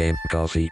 Game Coffee.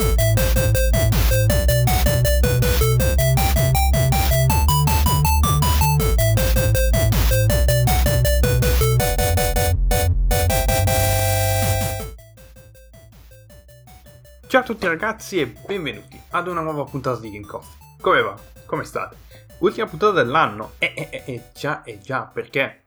Ciao a tutti ragazzi e benvenuti ad una nuova puntata di Game Coffee. Come va? Come state? Ultima puntata dell'anno. E eh, eh, eh, già, eh già, perché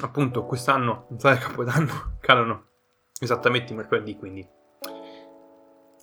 appunto quest'anno, in sala Capodanno, calano esattamente i mercoledì, quindi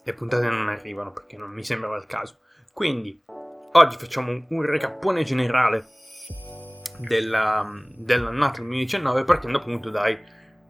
le puntate non arrivano perché non mi sembrava il caso. Quindi, oggi facciamo un, un recapone generale della, dell'annata 2019 partendo appunto dai,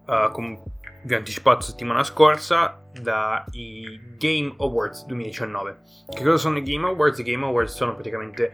uh, come vi ho anticipato settimana scorsa, dai Game Awards 2019. Che cosa sono i Game Awards? I Game Awards sono praticamente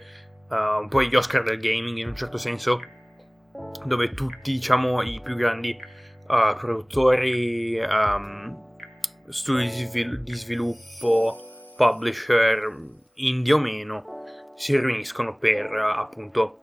uh, un po' gli Oscar del gaming in un certo senso, dove tutti diciamo i più grandi uh, produttori, um, studi di, svil- di sviluppo, publisher, indie o meno, si riuniscono per appunto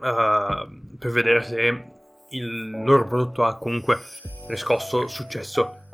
uh, per vedere se il loro prodotto ha comunque riscosso successo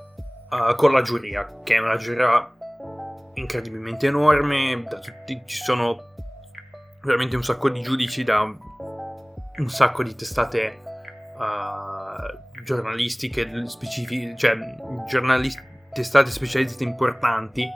uh, con la giuria, che è una giuria incredibilmente enorme, tutti ci sono veramente un sacco di giudici da un sacco di testate uh, giornalistiche specifiche, cioè giornalisti, testate specializzate importanti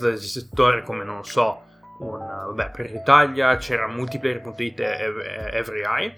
del settore come non so un, vabbè, per l'Italia c'era multiplayer.it e Every Eye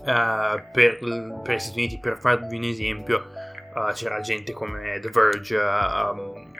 uh, per, per, gli Stati Uniti per farvi un esempio uh, c'era gente come The Verge um,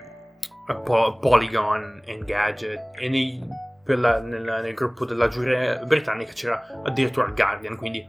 po- Polygon Engadget e nei, la, nel, nel, gruppo della giuria britannica c'era addirittura Guardian quindi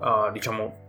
uh, diciamo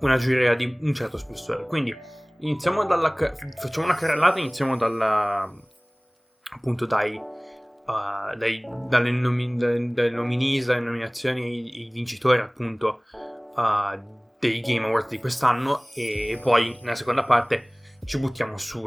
una giuria di un certo spessore. Quindi iniziamo dalla facciamo una carrellata, iniziamo dalla appunto dai, uh, dai dalle, nomi, dalle, nominees, dalle nominazioni i, vincitori appunto uh, dei Game Awards di quest'anno e poi nella seconda parte ci buttiamo su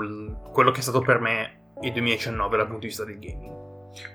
quello che è stato per me il 2019 dal punto di vista del gaming.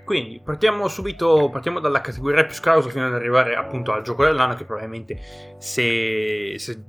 Quindi partiamo subito, partiamo dalla categoria più scausa fino ad arrivare appunto al gioco dell'anno che probabilmente se, se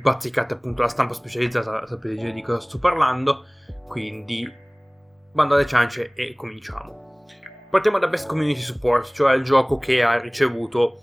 bazzicate appunto la stampa specializzata sapete già di cosa sto parlando, quindi bando alle ciance e cominciamo. Partiamo da Best Community Support, cioè il gioco che ha ricevuto,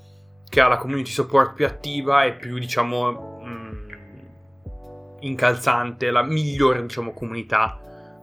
che ha la community support più attiva e più diciamo mh, incalzante, la migliore diciamo comunità,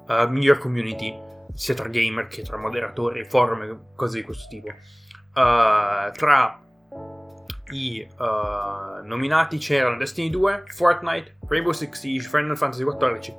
uh, miglior community sia tra gamer che tra moderatori, forum e cose di questo tipo. Uh, tra i uh, nominati c'erano Destiny 2, Fortnite, Rainbow Six Siege, Final Fantasy XIV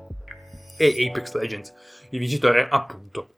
e Apex Legends. Il vincitore, appunto,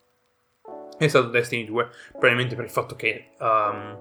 è stato Destiny 2, probabilmente per il fatto che um,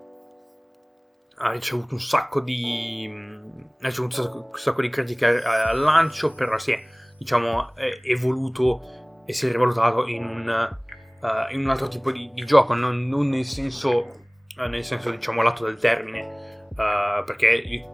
ha ricevuto un sacco di um, ha ricevuto un sacco di critiche al lancio, però si è diciamo evoluto e è rivalutato in un, uh, in un altro tipo di, di gioco, non, non, nel senso, uh, nel senso diciamo lato del termine, uh, perché il,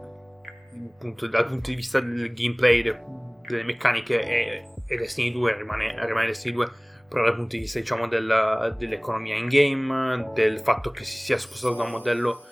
appunto, dal punto di vista del gameplay, de, delle meccaniche e, e, Destiny 2 rimane, rimane Destiny 2, però dal punto di vista diciamo del, dell'economia in game, del fatto che si sia spostato da un modello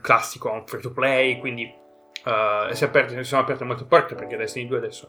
classico a un free to play, quindi Uh, si, aperte, si sono aperte molte porte perché Destiny 2 adesso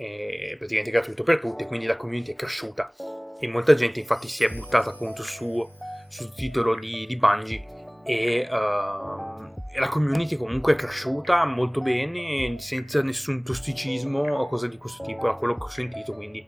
è praticamente gratuito per tutti, quindi la community è cresciuta. E molta gente infatti si è buttata appunto su, sul titolo di, di Bungie e, uh, e, la community comunque è cresciuta molto bene senza nessun tossicismo o cose di questo tipo da quello che ho sentito quindi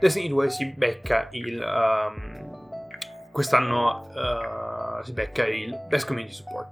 Destiny 2 si becca il um, quest'anno uh, si becca il Best Community Support.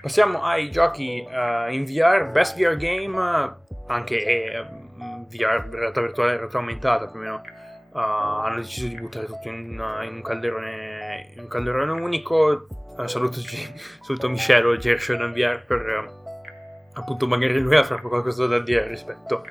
Passiamo ai giochi uh, in VR Best VR Game anche eh, VR, realtà virtuale realtà aumentata più o meno, uh, hanno deciso di buttare tutto in, uh, in, un, calderone, in un calderone unico. Uh, saluto, saluto Michelo Gershon VR per appunto magari lui avrà qualcosa da dire rispetto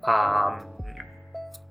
a,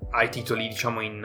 ai titoli diciamo in,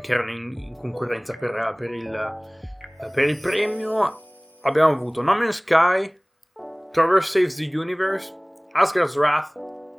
che erano in, in concorrenza per, per, il, per il premio. Abbiamo avuto No Man's Sky, Traverse Saves the Universe, Asgard's Wrath,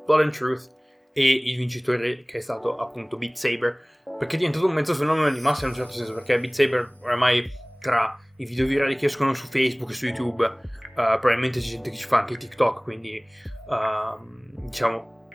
Blood and Truth e il vincitore che è stato appunto Beat Saber. Perché è diventato un mezzo fenomeno di massa in un certo senso perché Beat Saber oramai tra i video virali che escono su Facebook e su YouTube uh, probabilmente c'è gente che ci fa anche TikTok quindi uh, diciamo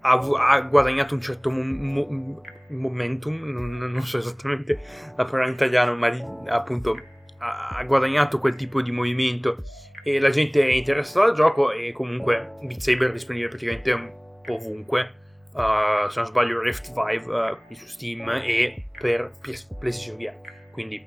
ha, ha guadagnato un certo mo- mo- momentum, non, non, so esattamente la parola in italiano, ma di, appunto ha guadagnato quel tipo di movimento. E la gente è interessata al gioco e comunque Beat Saber è disponibile praticamente ovunque. Uh, se non sbaglio Rift Vive uh, su Steam e per PS- PlayStation VR quindi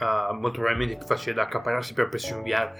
uh, molto probabilmente è più facile da accaparrarsi per PlayStation VR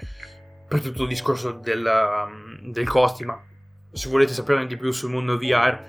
per tutto il discorso del, um, del costi ma se volete saperne di più sul mondo VR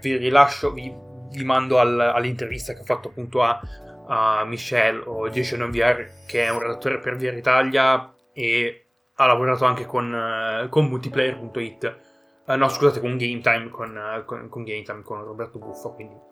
vi rilascio vi, vi mando al, all'intervista che ho fatto appunto a, a Michelle o Jason VR che è un redattore per VR Italia e ha lavorato anche con, con multiplayer.it uh, no scusate con Game Time con, uh, con, con, Game Time con Roberto Buffo quindi.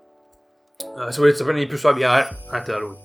Se volete saperne di più su VR andate da lui.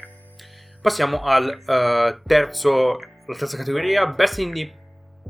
Passiamo al terzo la terza categoria Best Indie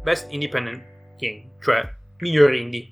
Best Independent Game cioè miglior indie.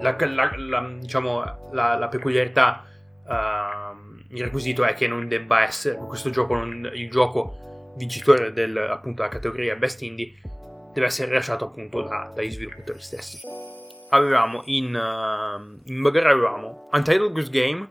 La, la, la, diciamo, la peculiarità uh, il requisito è che non debba essere questo gioco non, il gioco vincitore del, appunto, della categoria Best Indie deve essere rilasciato appunto da, dagli sviluppatori stessi. Avevamo in, uh, in bagaglia avevamo Untitled Goose Game,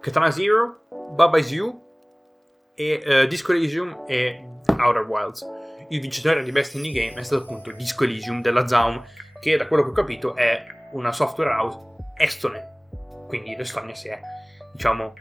Katana Zero, Baba Is You e uh, Disco Elysium e Outer Wilds. Il vincitore di Best Indie Game è stato appunto Disco Elysium della Zaum, che da quello che ho capito è una software house estone. Quindi l'Estonia si è, diciamo,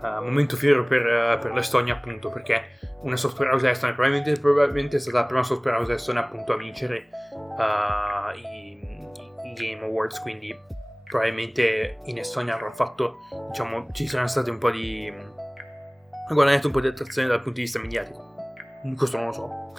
uh, momento fiero per, uh, per l'Estonia appunto perché una software house estone, probabilmente, probabilmente, è stata la prima software house estone appunto a vincere uh, i, i, Game Awards, quindi probabilmente in Estonia avranno fatto, diciamo, ci saranno state un po' di... ha guadagnato un po' di attrazione dal punto di vista mediatico. Questo non lo so.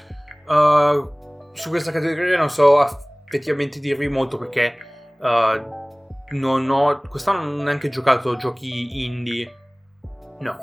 Uh, su questa categoria non so effettivamente dirvi molto perché uh, non ho... quest'anno non ho neanche giocato giochi indie. No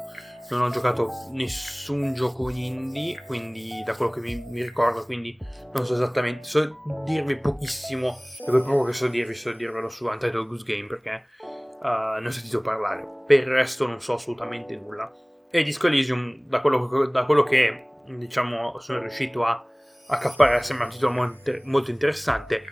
non ho giocato nessun gioco indie, quindi da quello che mi, mi ricordo, quindi non so esattamente, so dirvi pochissimo, e quel poco che so dirvi, so dirvelo su Untitled Goose Game perché uh, ne ho sentito parlare, per il resto non so assolutamente nulla. E Disco Elysium, da quello, da quello che diciamo sono riuscito a accappare, sembra un titolo molto, molto interessante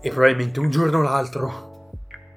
e probabilmente un giorno o l'altro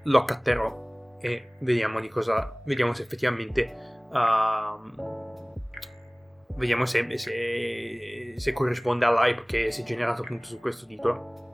lo accatterò e vediamo di cosa, vediamo se effettivamente Uh, vediamo se, se, se, corrisponde all'hype che si è generato appunto su questo titolo.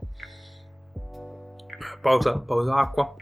Pausa, pausa acqua.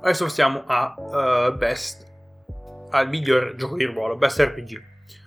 Adesso passiamo a uh, Best, al miglior gioco di ruolo, Best RPG.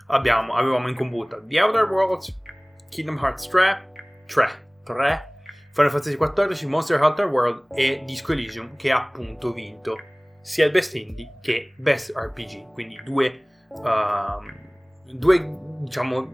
Abbiamo, avevamo in combutta The Outer Worlds, Kingdom Hearts 3, 3, 3 Final Fantasy XIV, Monster Hunter World e Disco Elysium che ha appunto vinto sia il Best Indie che Best RPG, quindi due, uh, due diciamo,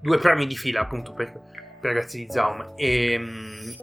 due premi di fila appunto per, per ragazzi di Zaum. E, um,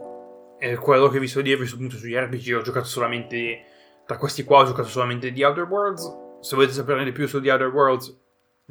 e, quello che vi so dirvi appunto sugli RPG ho giocato solamente, tra questi qua ho giocato solamente The Outer Worlds, se volete saperne di più su The Outer Worlds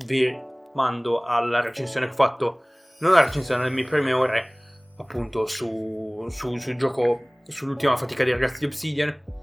vi mando alla recensione che ho fatto, non la recensione, le mie prime ore appunto su, su, sul gioco, sull'ultima fatica dei ragazzi di Obsidian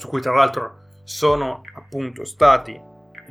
su cui tra l'altro sono appunto stati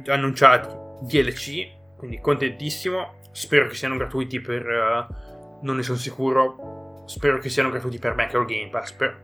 annunciati DLC, quindi contentissimo. Spero che siano gratuiti per... Uh, non ne sono sicuro. Spero che siano gratuiti per Mac o Game Pass, però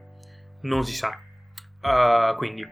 non si sa. Uh, quindi,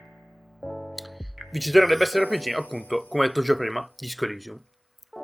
vincitore del Best RPG, appunto, come detto già prima, Disco Elysium.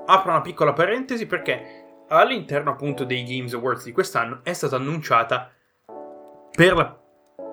Apro una piccola parentesi perché all'interno appunto dei Games Awards di quest'anno è stata annunciata per la,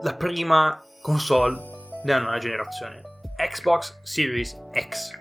la prima console della nuova generazione, Xbox Series X,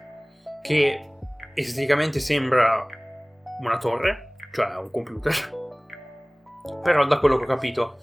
che esteticamente sembra una torre, cioè un computer, però da quello che ho capito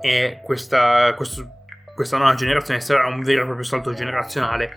è questa, questo, questa nuova generazione sarà un vero e proprio salto generazionale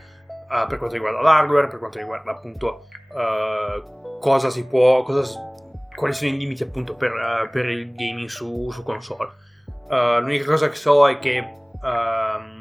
uh, per quanto riguarda l'hardware, per quanto riguarda appunto uh, cosa si può, cosa, quali sono i limiti appunto per, uh, per il gaming su, su console. l'unica cosa che so è che uh,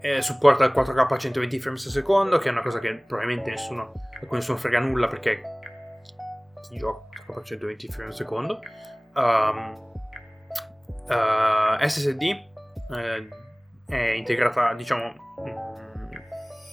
eh, supporta il 4K a 120 frames al secondo, che è una cosa che probabilmente nessuno, nessuno frega nulla perché chi gioca 4K a 120 frames al secondo. Um, uh, SSD eh, è integrata, diciamo, mm,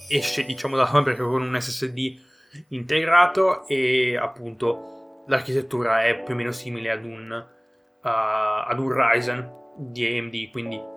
esce diciamo da fabbrica con un SSD integrato e appunto l'architettura è più o meno simile ad un, uh, ad un Ryzen di AMD, quindi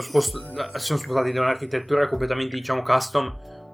sposto, sono spostati da un'architettura completamente, diciamo, custom.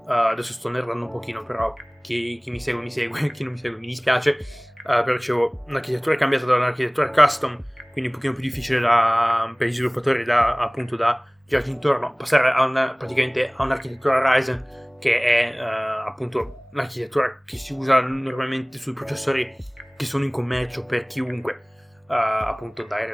Uh, adesso sto nerdando un pochino, però chi, chi, mi segue mi segue, chi non mi segue mi dispiace. Uh, però dicevo, un'architettura è cambiata da un'architettura custom, quindi un pochino più difficile da, per gli sviluppatori da, appunto da girarci intorno, passare a una, praticamente a un'architettura Ryzen che è uh, appunto l'architettura che si usa normalmente sui processori che sono in commercio per chiunque, uh, appunto dai,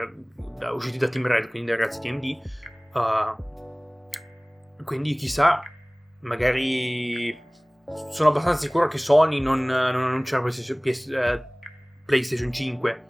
da, usciti da Team Red, quindi dai ragazzi AMD. Uh, quindi chissà, magari sono abbastanza sicuro che Sony non, non annuncerà PlayStation, uh, PlayStation 5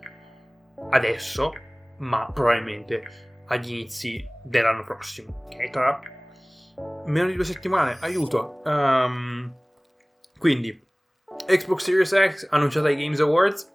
adesso, ma probabilmente agli inizi dell'anno prossimo. Ok, tra meno di due settimane, aiuto. Um, quindi, Xbox Series X annunciata ai Games Awards.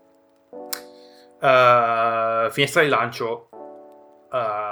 Uh, finestra di lancio uh,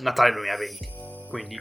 Natale 2020. Quindi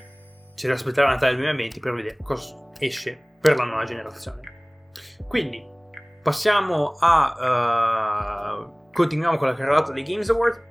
c'è da aspettare Natale 2020 per vedere cosa esce per la nuova generazione. Quindi passiamo a. Uh, continuiamo con la carrellata dei Games Awards.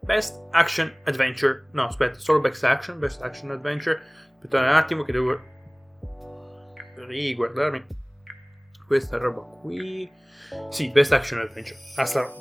Best Action Adventure. No, aspetta, solo Best Action. Best Action Adventure. Aspettate un attimo che devo riguardarmi questa roba qui. Sì, Best Action Adventure. Asta.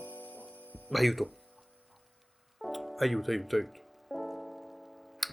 Aiuto. Aiuto, aiuto, aiuto.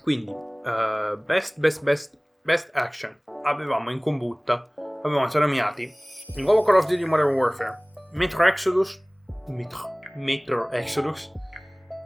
Quindi, uh, Best, Best, Best, Best Action. Avevamo in combutta, avevamo terminati il nuovo Call of Duty Modern Warfare, Metro Exodus, Metro, Metro Exodus,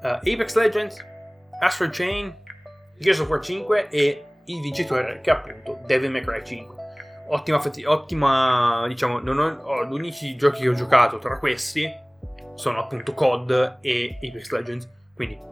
uh, Apex Legends, Astro Chain, Gears of War 5 e il vincitore che è appunto Devil May Cry 5. Ottima, ottima diciamo, non ho, oh, gli unici giochi che ho giocato tra questi sono appunto COD e Apex Legends, quindi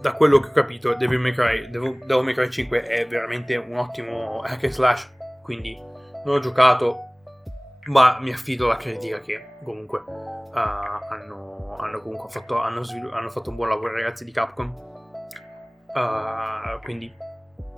da quello che ho capito Devil May Cry, Devil, May Cry 5 è veramente un ottimo hack and slash, quindi non ho giocato ma mi affido alla critica che comunque uh, hanno, hanno, comunque fatto, hanno, svilu- hanno fatto un buon lavoro i ragazzi di Capcom Uh, quindi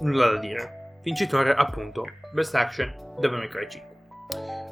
nulla da dire. Vincitore appunto Best Action Devil May Cry 5.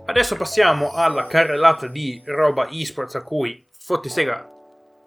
Adesso passiamo alla carrellata di roba esports a cui fotti sega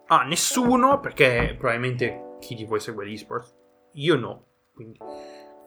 a nessuno perché probabilmente chi di voi segue l'esports? Io no, quindi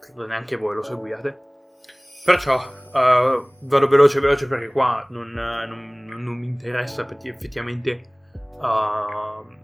credo neanche voi lo seguiate. Perciò uh, vado veloce veloce perché qua non, non, non mi interessa effettivamente uh,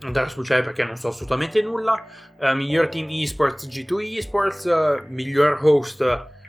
andare a spulciare perché non so assolutamente nulla. Uh, miglior team esports G2 esports, uh, miglior host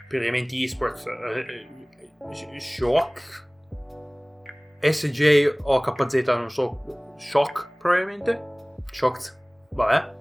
per eventi esports uh, Shock. SJ o KZ, non so, Shock probabilmente. Shocked, vabbè.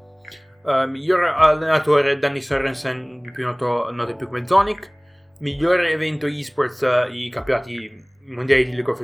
Uh, miglior allenatore Danny Sorensen, più noto, noto più come Zonic. Miglior evento esports, i campionati mondiali di League of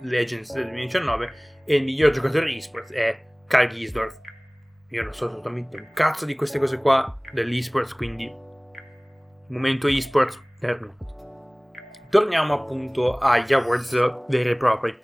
Legends del 2019. E il miglior giocatore esports è Kyle Gisdorf. Io non so assolutamente un cazzo di queste cose qua dell'esports, quindi momento esports terminato. Torniamo appunto agli awards veri e propri.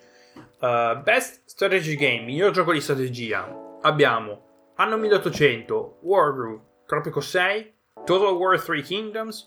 Uh, Best Strategy Game, miglior gioco di strategia. Abbiamo Anno 1800, Wargroove, Tropico 6, Total War 3 Kingdoms,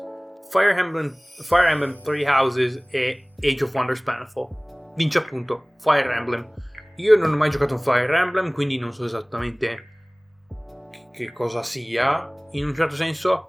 Fire Emblem, Fire Emblem 3 Houses e Age of Wonders Planetfall. Vince appunto Fire Emblem. Io non ho mai giocato un Fire Emblem, quindi non so esattamente che cosa sia. In un certo senso,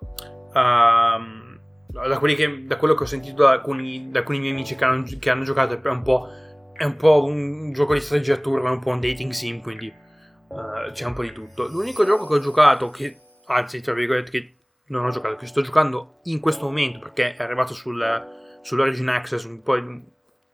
um, da, che, da, quello che ho sentito da alcuni, da alcuni miei amici che hanno, che hanno, giocato, è un, è un po' un gioco di strategia turno, è un po' un dating sim, quindi uh, c'è un po' di tutto. L'unico gioco che ho giocato, che anzi, tra virgolette, che non ho giocato, che sto giocando in questo momento perché è arrivato sul, sull'Origin Access un po'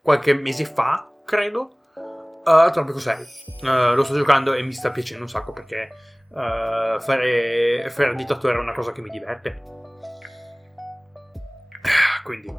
qualche mese fa, credo Uh, Tropico 6. Uh, lo sto giocando e mi sta piacendo un sacco perché uh, fare, fare dittatore è una cosa che mi diverte. Quindi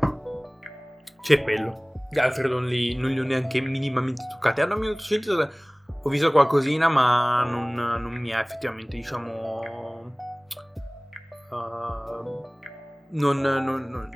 c'è quello. Gli altri non li, non li ho neanche minimamente toccati. Hanno minuto sentito, ho visto qualcosina, ma non, non mi ha effettivamente, diciamo. Uh, non, non,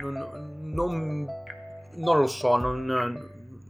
non, lo so, non,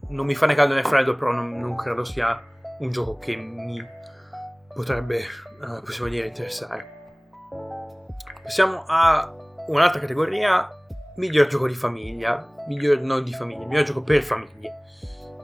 mi fa né caldo né freddo, però non, credo sia un gioco che mi potrebbe, uh, possiamo dire, interessare. Passiamo a un'altra categoria, miglior gioco di famiglia, miglior non di famiglia, miglior gioco per famiglie.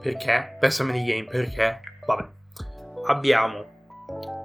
Perché? Best Family Game, perché? Vabbè. Abbiamo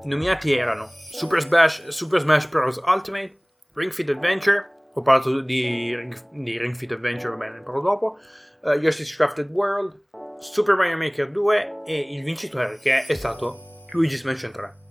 nominati erano Super Smash, Super Smash Bros. Ultimate, Ring Fit Adventure, ho parlato di Ring, di Ring Fit Adventure, va bene, ne parlo dopo, uh, Yoshi's Crafted World, Super Mario Maker 2 e il vincitore che è stato Luigi's Mansion 3.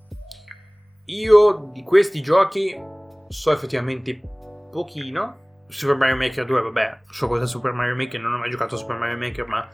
Io di questi giochi so effettivamente pochino. Super Mario Maker 2, vabbè, so cos'è Super Mario Maker, non ho mai giocato a Super Mario Maker, ma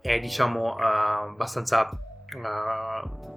è diciamo uh, abbastanza... Uh,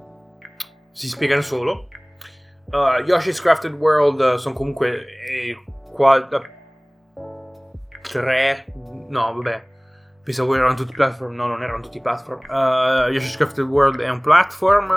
si spiega da solo. Uh, Yoshi's Crafted World uh, sono comunque eh. No, vabbè. Pensavo erano tutti platform, no, non erano tutti platform. Uh, Yoshi's Crafted World è un platform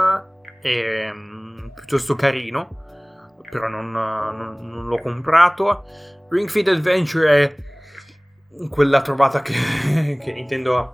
è, um, piuttosto carino, però non, non, non l'ho comprato. Ring Fit Adventure è quella trovata che, che Nintendo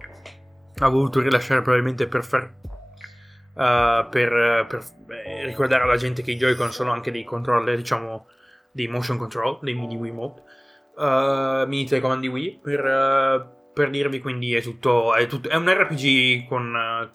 ha, voluto rilasciare probabilmente per far uh, per, per, ricordare alla gente che i Joy-Con sono anche dei controller, diciamo, dei motion control, dei mini Wiimote, uh, mini telecomand di Wii, per, uh, per, dirvi quindi è tutto, è tutto, è un RPG con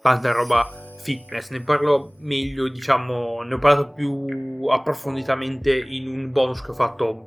tanta roba fitness, ne parlo meglio, diciamo, ne ho parlato più approfonditamente in un bonus che ho fatto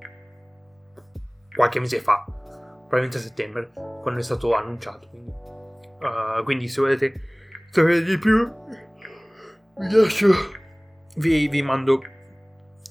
qualche mese fa, probabilmente a settembre, quando è stato annunciato. Quindi, uh, quindi se volete sapere di più, vi lascio, vi, vi mando,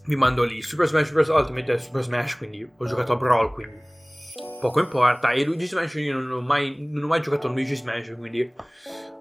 vi mando lì. Super Smash Bros. Ultimate è Super Smash, quindi ho giocato a Brawl, quindi poco importa. E Luigi Smash io non ho mai, non ho mai giocato a Luigi Smash, quindi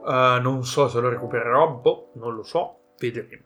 Uh, non so se lo recupererò, boh, non lo so, vedremo.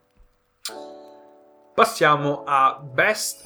Passiamo a Best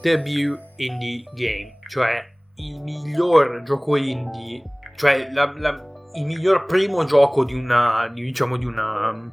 Debut Indie Game, cioè il miglior gioco indie, cioè la, la, il miglior primo gioco di una, diciamo, di una,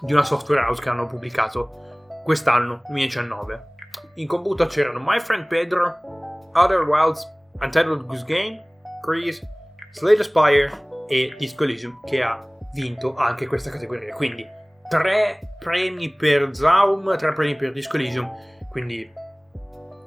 di una software house che hanno pubblicato quest'anno, 2019. In computo c'erano My Friend Pedro, Other Wilds, Untitled Goose Game, Grease, Slade Aspire e Disco Elysium che ha vinto anche questa categoria. Quindi tre premi per Zaum, tre premi per Disco Elysium. Quindi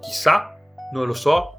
chissà, non lo so.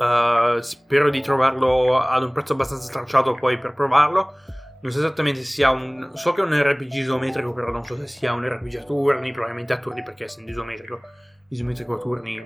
Uh, spero di trovarlo ad un prezzo abbastanza stracciato poi per provarlo. Non so esattamente se sia un. So che è un RPG isometrico, però non so se sia un RPG a turni. Probabilmente a turni perché essendo isometrico, isometrico a turni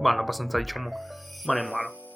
vanno abbastanza, diciamo, mano in mano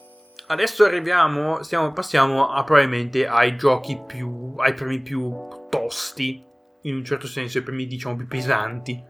adesso arriviamo, stiamo, passiamo a, probabilmente ai giochi più, ai premi più tosti, in un certo senso, i premi diciamo più pesanti.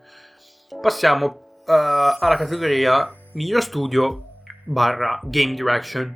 Passiamo uh, alla categoria miglior studio barra game direction.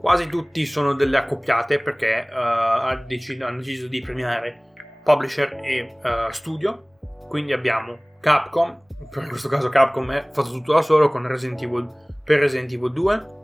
Quasi tutti sono delle accoppiate perché uh, hanno, deciso, di premiare publisher e uh, studio. Quindi abbiamo Capcom, in questo caso Capcom è fatto tutto da solo con Resident Evil per Resident Evil 2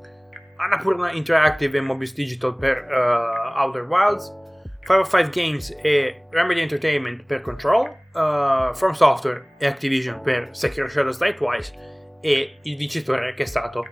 Annapurna Interactive e Mobius Digital per uh, Outer Wilds, 505 Games e Remedy Entertainment per Control, uh, From Software e Activision per Sekiro Shadows Die Twice e il vincitore che è stato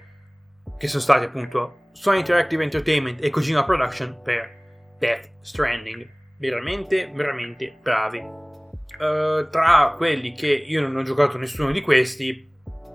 che sono stati appunto Sony Interactive Entertainment e Kojima Production per Death Stranding. Veramente, veramente bravi. Uh, tra quelli che io non ho giocato nessuno di questi,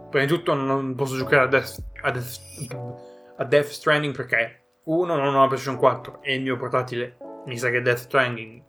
prima di tutto non posso giocare a Death, a Death a Death Stranding perché uno non ho una PlayStation 4 e il mio portatile mi sa che Death Stranding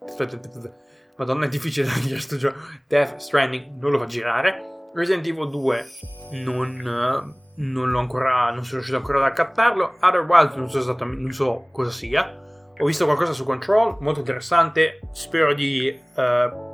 Madonna è difficile da dire sto gioco Death Stranding non lo fa girare Resident Evil 2 non, non l'ho ancora non sono riuscito ancora ad accattarlo. Other Wilds non so esattamente non so cosa sia. Ho visto qualcosa su Control molto interessante. Spero di uh,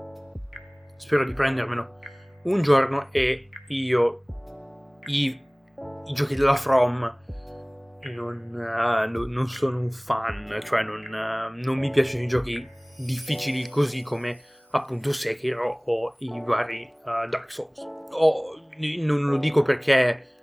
spero di prendermelo un giorno e io i, i giochi della From non, uh, non, sono un fan, cioè non, uh, non, mi piacciono i giochi difficili così come appunto Sekiro o i vari uh, Dark Souls. O, non lo dico perché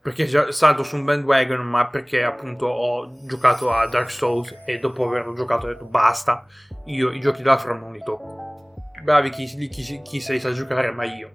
perché salto su un bandwagon, ma perché appunto ho giocato a Dark Souls e dopo averlo giocato ho detto basta, io i giochi della From non li tocco. Bravi chi, chi, chi se li sa giocare, ma io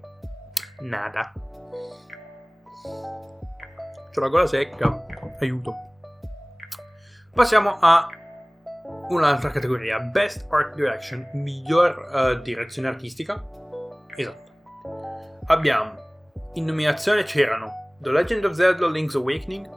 nada. C'ho la gola secca. Aiuto. Passiamo a un'altra categoria. Best Art Direction. Miglior uh, direzione artistica. Esatto. Abbiamo in nominazione c'erano The Legend of Zelda Link's Awakening,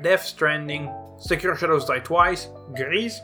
Death Stranding, Sekiro Shadows Die Twice, Grease,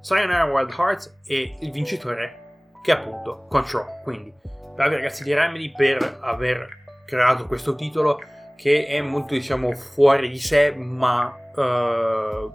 Sayonara Wild Hearts e il vincitore che è appunto Control. Quindi bravi ragazzi di Remedy per aver creato questo titolo che è molto diciamo fuori di sé ma uh,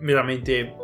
veramente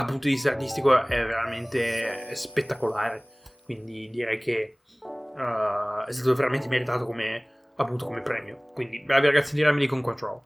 dal punto di vista artistico è veramente spettacolare. Quindi direi che uh, è stato veramente meritato come appunto come premio. Quindi bravi ragazzi di Remedy con Control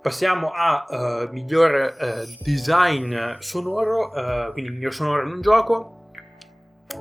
passiamo a uh, miglior design sonoro quindi miglior sonoro in un gioco.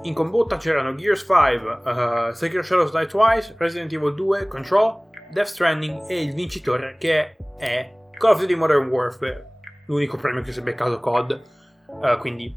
In combotta c'erano Gears 5, uh, Sekiro Shadows Die Twice, Resident Evil 2, Control, Death Stranding e il vincitore che è Call of Duty Modern Warfare, l'unico premio che si è beccato COD. Uh, quindi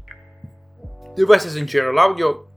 devo essere sincero, l'audio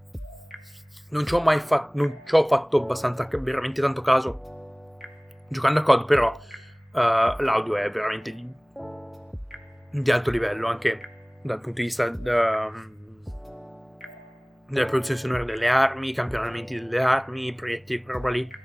non ci ho mai fatto, non ci ho fatto abbastanza, veramente tanto caso giocando a COD, però uh, l'audio è veramente di, di, alto livello anche dal punto di vista uh, della produzione sonora delle armi, campionamenti delle armi, proiettili, roba lì.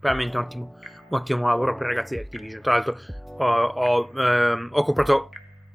Veramente un ottimo, un ottimo lavoro per i ragazzi di Activision. Tra l'altro ho, ho, ehm, ho comprato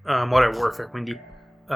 uh, Modern Warfare, quindi uh,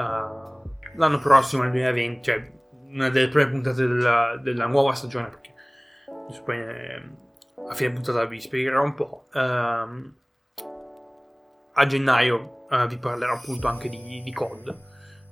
l'anno prossimo, nel 2020, cioè una delle prime puntate della, della nuova stagione, perché poi eh, a fine puntata vi spiegherò un po'. Uh, a gennaio uh, vi parlerò appunto anche di, di COD,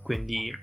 quindi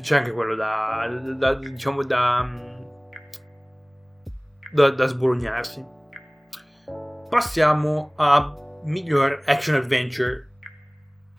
c'è anche quello da, da diciamo da, da, da sbolognarsi. Passiamo a miglior action adventure.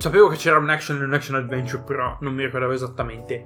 Sapevo che c'era un action e un action adventure, però non mi ricordavo esattamente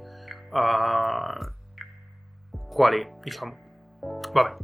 uh, quali, diciamo. Vabbè.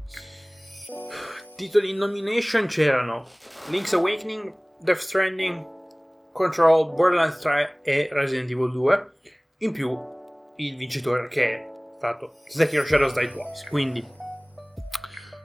Titoli in nomination c'erano Link's Awakening, Death Stranding, Control, Borderlands 3 e Resident Evil 2. In più il vincitore che è stato Sekiro Shadows Die Twice. Quindi,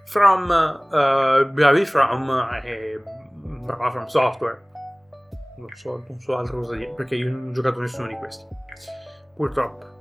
From, uh, bravi From e brava From Software. Non so, non so altra cosa dire perché io non ho giocato nessuno di questi. Purtroppo.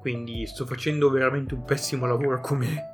Quindi sto facendo veramente un pessimo lavoro come,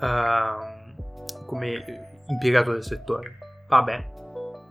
uh, come impiegato del settore. Vabbè,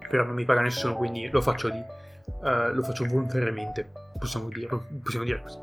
però non mi paga nessuno, quindi lo faccio, di, uh, lo faccio volontariamente. Possiamo dire, possiamo dire così.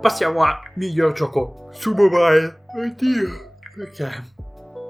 Passiamo a miglior gioco su mobile. Oddio, perché?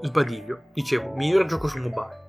Sbadiglio. Dicevo, miglior gioco su mobile.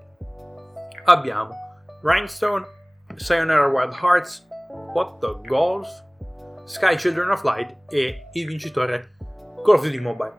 Abbiamo Rhinestone, Sayonara Wild Hearts, What the Goals, Sky Children of Light e il vincitore Call of Duty Mobile.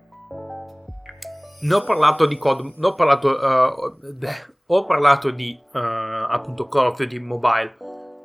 Ne ho parlato di COD, ho parlato, uh, ho parlato di uh, appunto Call of Duty Mobile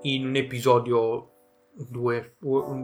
in un episodio due,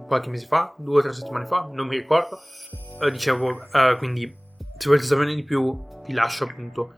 qualche mese fa, due o tre settimane fa, non mi ricordo. Uh, dicevo, quindi se volete saperne di più vi lascio appunto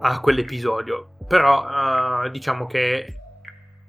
a quell'episodio. Però uh, diciamo che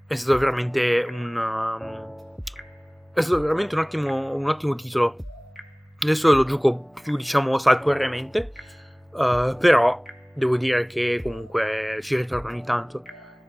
è stato veramente un... Um, è stato veramente un ottimo, un ottimo titolo. Adesso lo gioco più, diciamo, saltuariamente. però devo dire che comunque ci ritorno ogni tanto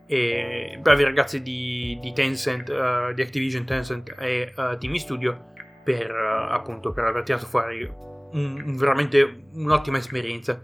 e bravi ragazzi di, di Tencent, uh, di Activision Tencent e uh, Team Studio per uh, appunto per aver tirato fuori un, veramente un'ottima esperienza,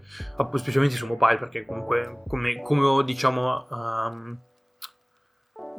specialmente su mobile perché comunque come, come ho diciamo um,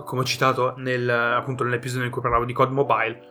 come ho citato nel, appunto nell'episodio in cui parlavo di Code Mobile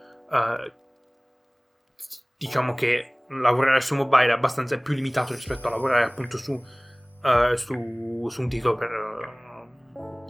diciamo che lavorare su mobile è abbastanza più limitato rispetto a lavorare appunto su, su, su un titolo per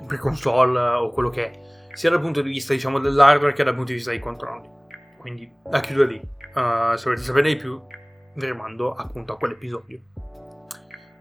per console o quello che è, sia dal punto di vista diciamo dell'hardware che dal punto di vista dei controlli. Quindi la chiudo lì. Uh, se volete sapere di più, vi rimando appunto a quell'episodio.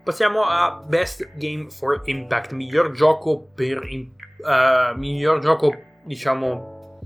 Passiamo a Best Game for Impact, miglior gioco per uh, miglior gioco, diciamo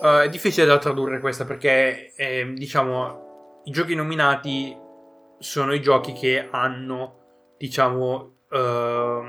uh, è difficile da tradurre questa perché eh, diciamo i giochi nominati sono i giochi che hanno diciamo uh,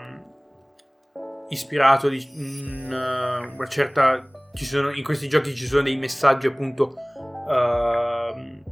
ispirato di una, una certa sono, in questi giochi ci sono dei messaggi appunto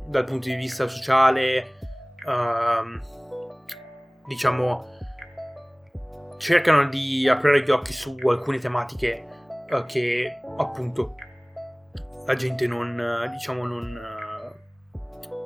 dal punto di vista sociale uh, diciamo cercano di aprire gli occhi su alcune tematiche uh, che appunto la gente non diciamo non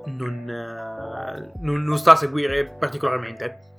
non, non, non sta a seguire particolarmente.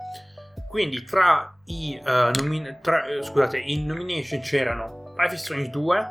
Quindi tra i uh, nomin- tra, scusate, in nomination c'erano Life is Strange 2,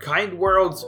Kind Worlds,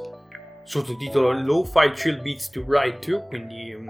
sottotitolo Lo-Fi Chill Beats to Ride to, quindi un,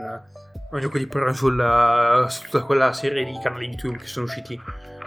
un gioco di parole su tutta quella serie di canali YouTube che sono usciti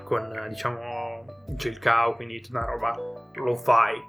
con, diciamo, Chill Cow, quindi tutta una roba lo-fi.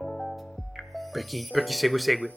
Per chi, per chi segue, segue.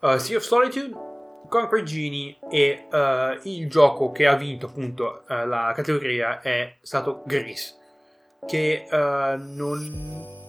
Uh, sea of Solitude, Concrete Genie e uh, il gioco che ha vinto appunto uh, la categoria è stato Grease che uh, non,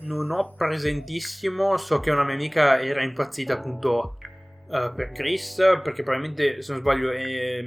non, ho presentissimo. So che una mia amica era impazzita appunto uh, per Chris, perché probabilmente, se non sbaglio, eh,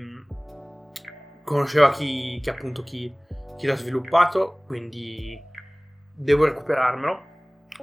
conosceva chi, chi appunto chi, chi, l'ha sviluppato, quindi devo recuperarmelo.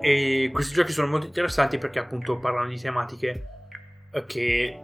E questi giochi sono molto interessanti perché appunto parlano di tematiche uh, che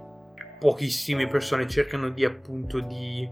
pochissime persone cercano di appunto di,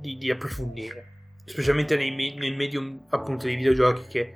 di, di approfondire specialmente nei, nel medium appunto dei videogiochi che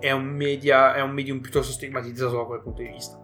è un, media, è un medium piuttosto stigmatizzato da quel punto di vista.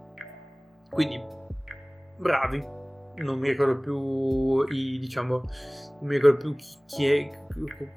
Quindi, bravi. Non mi ricordo più i, diciamo, non mi ricordo più chi, chi è,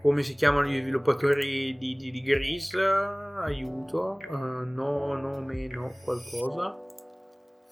come si chiamano gli sviluppatori di, di, di Grease. Aiuto. Uh, no, nome, no, qualcosa.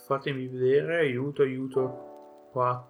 Fatemi vedere, aiuto, aiuto. Qua,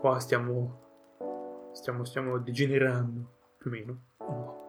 qua stiamo, stiamo, stiamo degenerando più o meno.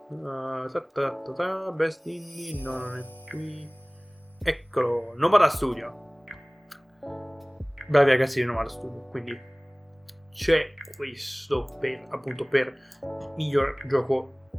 Uh, best indie, no, non è qui. Eccolo, Nomada Studio. Bravi ragazzi di Nomada Studio, quindi c'è questo per, appunto, per miglior gioco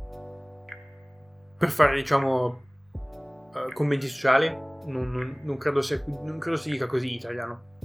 per fare, diciamo, uh, commenti sociali. Non, non, non, credo sia, non credo si dica così in italiano.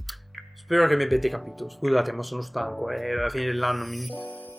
Spero che mi abbiate capito. Scusate, ma sono stanco e alla fine dell'anno mi,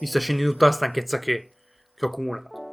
mi sta scendendo tutta la stanchezza che che ho accumulato.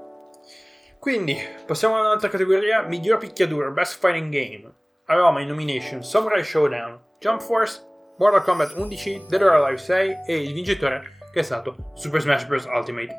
Quindi, passiamo ad un'altra categoria, miglior picchiaduro, best fighting game. Avevamo in nomination Samurai Showdown, Jump Force, Mortal Kombat 11, Dead or Alive 6 e il vincitore che è stato Super Smash Bros. Ultimate.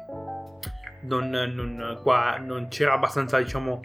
Non, non, qua non c'era abbastanza, diciamo,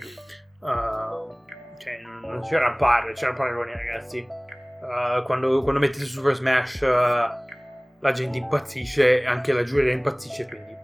uh, cioè non, non c'era paragone, c'era paragone ragazzi. Uh, quando, quando, mettete Super Smash uh, la gente impazzisce, anche la giuria impazzisce, quindi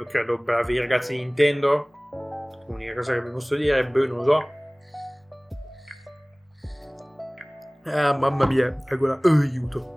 Uh, credo bravi ragazzi di Nintendo. L'unica cosa che vi posso dire è, beh, non lo so. Ah, mamma mia, eccola. Uh, aiuto.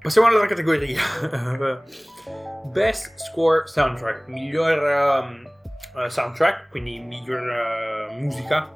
Passiamo all'altra categoria. Best Score Soundtrack. Miglior um, soundtrack, quindi miglior uh, musica.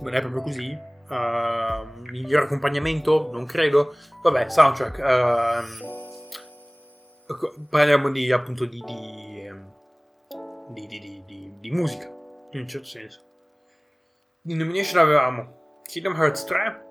Non è proprio così. Uh, miglior accompagnamento? Non credo. Vabbè, soundtrack. Uh, parliamo di appunto di, ehm, di, di, di, musica in un certo senso. In nomination avevamo Kingdom Hearts 3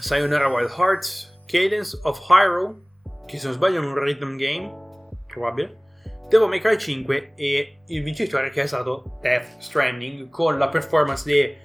Sayonara Wild Hearts Cadence of Hyrule che se non sbaglio è un rhythm game probabile Devil May Cry 5 e il vincitore che è stato Death Stranding con la performance dei,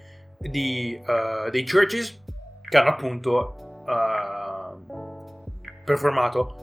di, uh, dei Churches che hanno appunto uh, performato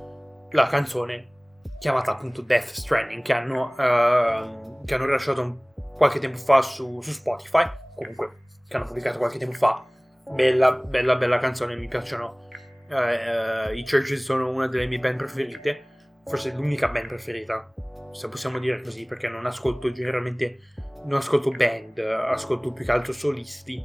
la canzone chiamata appunto Death Stranding che hanno, uh, che hanno rilasciato qualche tempo fa su, su, Spotify, comunque che hanno pubblicato qualche tempo fa. Bella, bella, bella canzone, mi piacciono. Uh, uh, I Churches sono una delle mie band preferite, forse l'unica band preferita, se possiamo dire così, perché non ascolto generalmente, non ascolto band, ascolto più che altro solisti,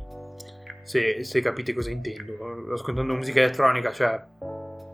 se, se capite cosa intendo. Ascoltando musica elettronica, cioè,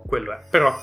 quello è. Però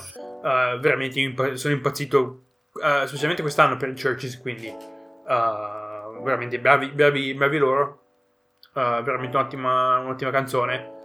uh, veramente impa- sono impazzito, uh, specialmente quest'anno per i Churches, quindi uh, veramente bravi, bravi, bravi loro. veramente un'ottima, un'ottima canzone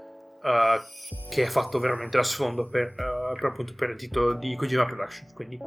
che ha fatto veramente la sfondo per, per, appunto per il titolo di Kojima Productions. Quindi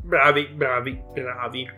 bravi, bravi, bravi.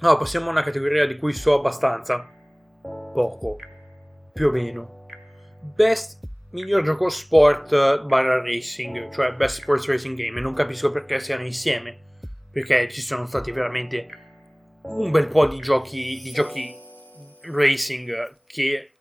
No, passiamo a una categoria di cui so abbastanza. Poco, più o meno. Best miglior gioco sport eh, barra racing, cioè Best Sports Racing Game, e non capisco perché siano insieme, perché ci sono stati veramente un bel po' di giochi, di giochi racing che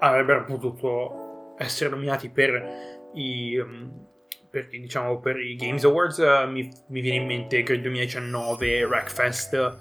avrebbero potuto essere nominati per i, mm, per, diciamo, per i Games Awards. Uh, mi, mi, viene in mente Grid 2019, Rackfest.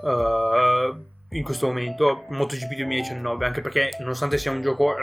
Uh, in questo momento MotoGP 2019 anche perché nonostante sia un gioco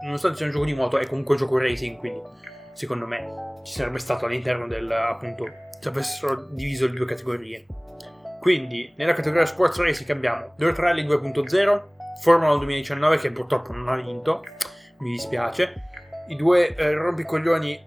nonostante sia un gioco di moto è comunque un gioco racing quindi secondo me ci sarebbe stato all'interno del appunto se avessero diviso le due categorie quindi nella categoria sports racing abbiamo Dirt Rally 2.0 Formula 2019 che purtroppo non ha vinto, mi dispiace. I due eh, rompicoglioni,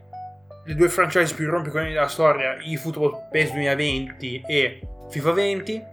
le due franchise più rompicoglioni della storia, i Football PES 2020 e FIFA 20,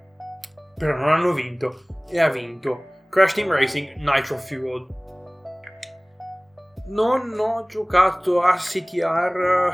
però non hanno vinto e ha vinto Crash Team Racing Nitro Fueled. Non ho giocato a CTR,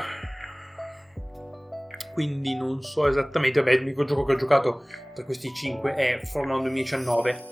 quindi non so esattamente. Vabbè, l'unico gioco che ho giocato tra questi 5 è Formula 2019.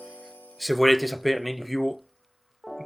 Se volete saperne di più,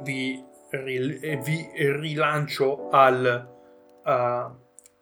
vi, vi rilancio al, uh,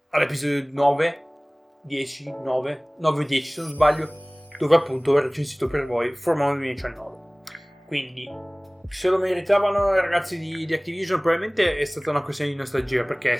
all'episodio 9, 10, 9, 9 10 se non sbaglio, dove appunto ho recensito per voi Formula 2019. Quindi, se lo meritavano i ragazzi di, di, Activision, probabilmente è stata una questione di nostalgia, perché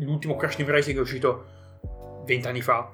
l'ultimo Crash Team Racing è uscito 20 anni fa.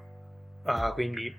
Uh, quindi,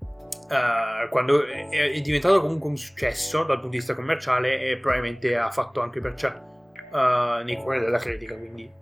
uh, quando è, è, diventato comunque un successo dal punto di vista commerciale, e probabilmente ha fatto anche perciò uh, nei cuori della critica. Quindi,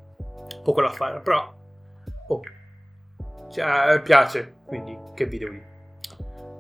poco da fare. Però, oh, cioè, piace. Quindi, che video lì.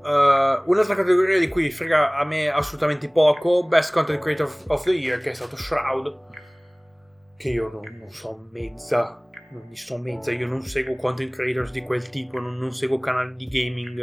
Uh, un'altra categoria di cui frega a me assolutamente poco, Best Content Creator of the Year, che è stato Shroud, che io non, non so mezza, non ne so mezza, io non seguo content creators di quel tipo, non, non seguo canali di gaming,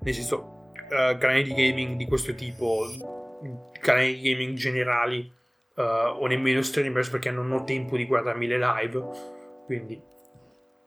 nel senso, uh, canali di gaming di questo tipo, canali di gaming generali, uh, o nemmeno streamers perché non ho tempo di guardarmi le live, quindi...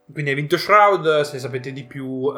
Quindi hai vinto Shroud, se sapete di più...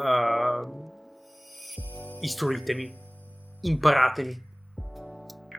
Istruitemi, imparatemi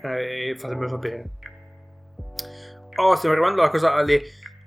eh, e fatemelo sapere. Oh, stiamo arrivando alla cosa, alle,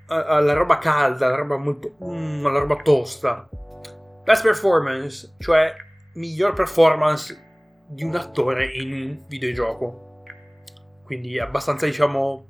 alla roba calda, alla roba molto, mm, alla roba tosta. Best performance, cioè miglior performance di un attore in un videogioco. Quindi abbastanza, diciamo,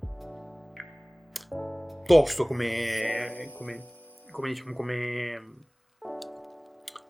tosto come, come, come diciamo, come,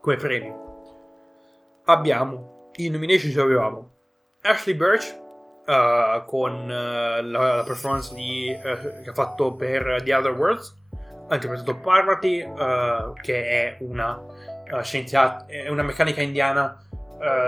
come premio abbiamo in nomination ci avevamo Ashley Birch uh, con uh, la, performance di, uh, che ha fatto per The Other Worlds ha interpretato Parvati che è una scienziata è una meccanica indiana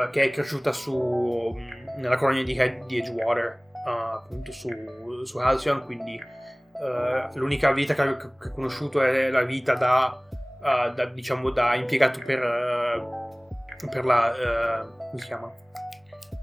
che è cresciuta su, nella colonia di, di Edgewater appunto su, su Halcyon quindi l'unica vita che ha, conosciuto è la vita da, da diciamo da impiegato per per la... Uh, come si chiama?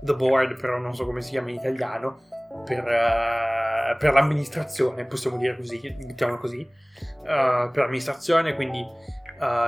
The board, però non so come si chiama in italiano, per, uh, per l'amministrazione, possiamo dire così, diciamo così, uh, per l'amministrazione, quindi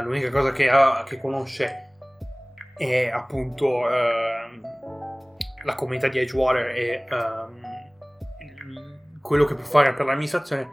l'unica cosa che, ha, che, conosce è appunto la comunità di Edgewater e um, quello che può fare per l'amministrazione,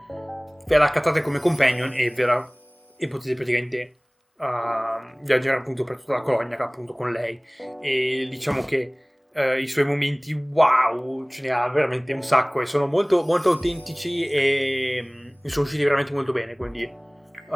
ve la accattate come companion e, la, e potete praticamente a viaggiare appunto per tutta la colonia appunto con lei. E diciamo che uh, i suoi momenti wow ce ne ha veramente un sacco e sono molto, molto autentici e um, sono usciti veramente molto bene quindi uh,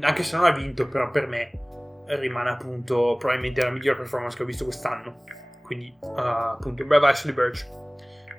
anche se non ha vinto però per me rimane appunto probabilmente la migliore performance che ho visto quest'anno. Quindi uh, appunto brava Ashley Birch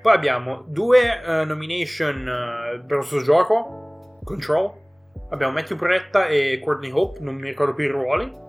poi abbiamo due nomination per questo gioco Control Abbiamo Matthew Pretta e Courtney Hope, non mi ricordo più i ruoli.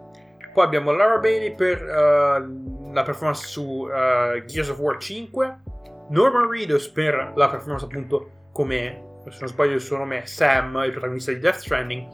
Poi abbiamo Lara Bailey per uh, la performance su uh, Gears of War 5. Norman Reedus per la performance appunto come, se non sbaglio il suo nome è Sam, il protagonista di Death Stranding.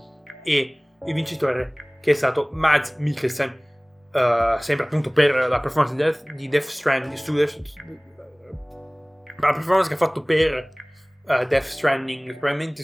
E il vincitore che è stato Mads Mikkelsen, uh, sempre appunto per la performance di Death, di Death Stranding. Su Death, la performance che ha fatto per uh, Death Stranding, probabilmente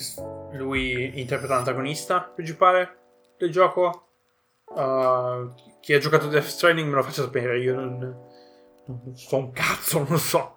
lui interpreta l'antagonista principale del gioco. Uh, chi ha giocato Death Stranding me lo faccia sapere, io non, non so un cazzo, non so.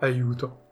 Aiuto.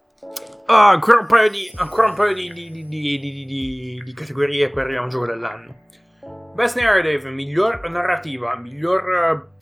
Ah, ancora un paio di, ancora un paio di, di, di, di categorie e poi arriviamo al gioco dell'anno. Best Narrative, miglior narrativa, miglior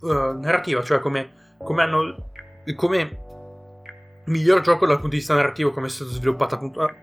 uh, narrativa, cioè come, come hanno... come miglior gioco dal punto di vista narrativo, come è stato sviluppato appunto eh,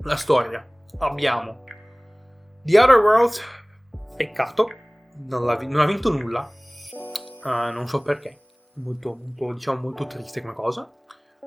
la storia. Abbiamo The Other World, peccato, non, ha, vinto nulla, uh, non so perché, molto, molto, diciamo molto triste come cosa.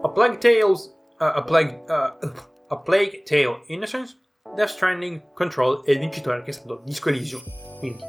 A Plague Tales, uh, a, Plague, uh, a Plague Tale Innocence, Death Stranding, Control e il vincitore che è stato Disco Elysium. Quindi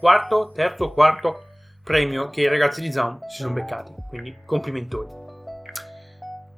quarto, terzo, quarto premio che i ragazzi di Zaun si sono beccati, quindi complimentori.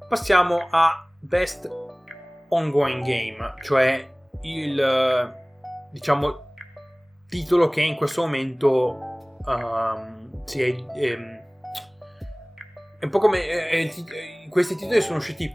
Passiamo a Best Ongoing Game, cioè il diciamo titolo che in questo momento um, si è, ehm, è un po' come eh, questi titoli sono usciti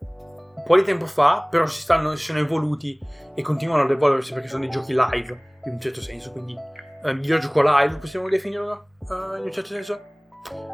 un po' di tempo fa, però si, stanno, si sono evoluti e continuano ad evolversi perché sono dei giochi live in un certo senso, quindi miglior gioco live possiamo definirlo uh, in un certo senso.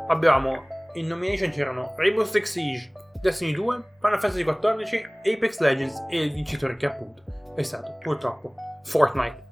Abbiamo in nomination c'erano Rainbow Six Siege, Destiny 2, Final Fantasy XIV, Apex Legends e il vincitore che appunto è stato purtroppo Fortnite.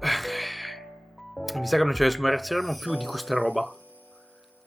Mi sa che non ce ne smerezzeremo più di questa roba.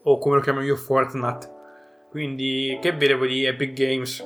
O come lo chiamo io Fortnite. Quindi che vedevo di Epic Games?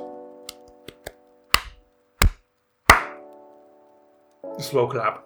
Slow clap.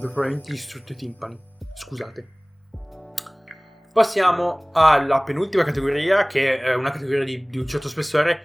Veramente i timpani. Scusate. Passiamo alla penultima categoria, che è una categoria di, di un certo spessore.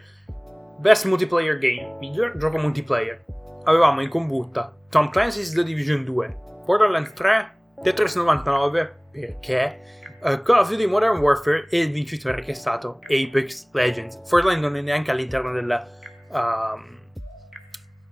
Best Multiplayer Game, miglior gioco multiplayer. Avevamo in combutta Tom Clancy's The Division 2, Borderlands 3, Tetris 99, perché uh, Call of Duty Modern Warfare e il vincitore che è stato Apex Legends. Fortnite non è neanche all'interno del... Um,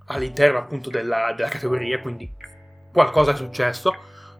all'interno appunto della, della categoria, quindi qualcosa è successo.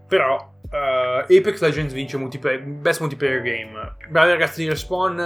Però uh, Apex Legends vince multiplayer, Best Multiplayer Game. Bravi ragazzi di Respawn,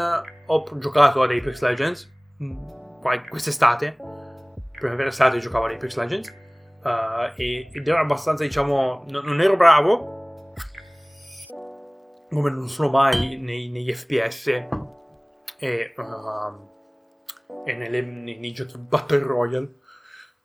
ho giocato ad Apex Legends mm, quest'estate. Primavera estate giocavo ad Apex Legends. Uh, ed ero abbastanza, diciamo, n- non ero bravo, come non sono mai nei, negli FPS e, uh, e nelle, nei, nei, giochi Battle Royale.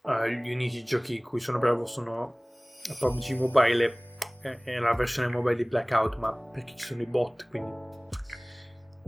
Uh, gli unici giochi in cui sono bravo sono PUBG Mobile e la versione mobile di Blackout, ma perché ci sono i bot, quindi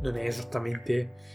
non è esattamente...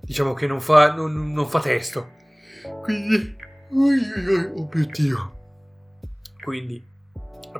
Diciamo che non fa, non, non fa testo. Quindi... Oh mio Dio. Quindi...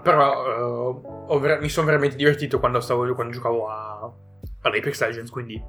Però uh, ver- mi sono veramente divertito quando, stavo, quando giocavo a, all'Apex Legends, quindi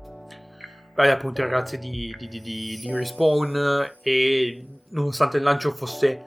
bravi appunto ragazzi di, di, di, di, Respawn e nonostante il lancio fosse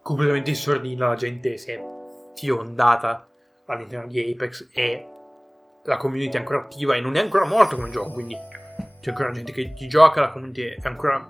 completamente in sordina la gente si è fiondata all'interno di Apex e la community è ancora attiva e non è ancora morto come gioco quindi c'è ancora gente che ci gioca la community è ancora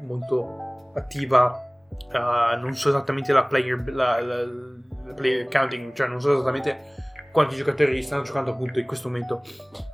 molto attiva uh, non so esattamente la player la, la, la, player counting cioè non so esattamente quanti giocatori stanno giocando appunto in questo momento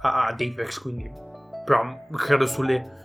ad Apex quindi però credo sulle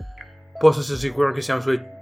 posso essere sicuro che siamo sulle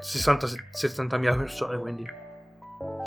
60-70 mila persone quindi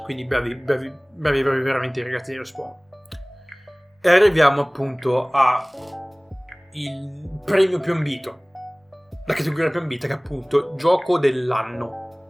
quindi bravi, bravi, bravi, bravi veramente i ragazzi di Respawn e arriviamo appunto a il premio più ambito la categoria più ambita che è appunto gioco dell'anno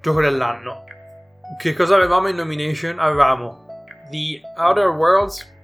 gioco dell'anno che cosa avevamo in nomination? avevamo The Outer Worlds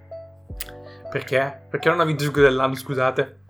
perché? Perché non ha vinto il gioco dell'anno, scusate.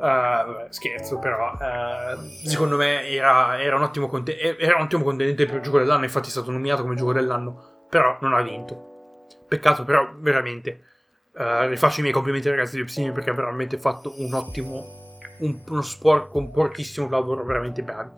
Uh, scherzo, però uh, secondo me era, era, un ottimo conte- era un ottimo contendente per il gioco dell'anno. Infatti, è stato nominato come gioco dell'anno, però non ha vinto. Peccato, però, veramente. Uh, rifaccio i miei complimenti ai ragazzi di Obsidian perché hanno veramente fatto un ottimo, un, uno sport con portissimo lavoro, veramente bravi.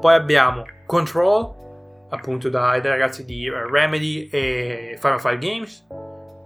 Poi abbiamo Control, appunto dai, dai ragazzi di Remedy e Final Five Games.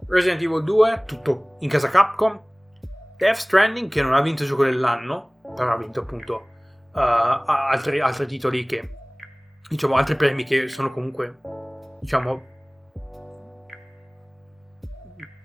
Resident Evil 2, tutto in casa Capcom. Death Stranding che non ha vinto il gioco dell'anno, però ha vinto appunto uh, altri, altri, titoli che, diciamo, altri premi che sono comunque, diciamo,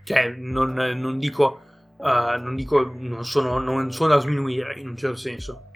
cioè, non, non dico, uh, non dico, non sono, non sono da sminuire in un certo senso.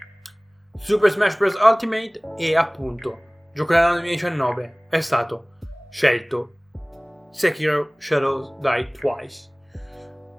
Super Smash Bros. Ultimate e appunto, gioco dell'anno 2019 è stato scelto Sekiro Shadows Die Twice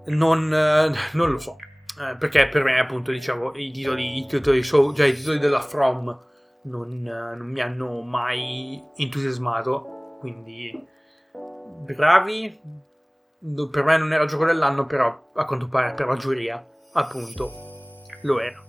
non, eh, non lo so. Eh, perché per me, appunto, diciamo, i titoli, i titoli show, cioè i titoli della From non, eh, non mi hanno mai entusiasmato. Quindi, bravi. Per me non era gioco dell'anno, però a quanto pare per la giuria, appunto, lo era.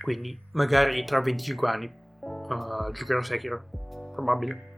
Quindi, magari tra 25 anni uh, giocherò Sekiro. Probabile.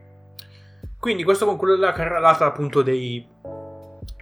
Quindi, questo conclude la carrellata appunto dei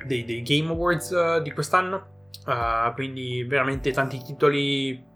dei, dei Game Awards uh, di quest'anno. Uh, quindi veramente tanti titoli.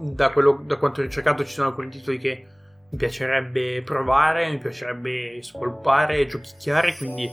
Da, quello, da quanto ho ricercato ci sono alcuni titoli che mi piacerebbe provare, mi piacerebbe sviluppare, giochicchiare, quindi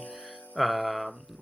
uh,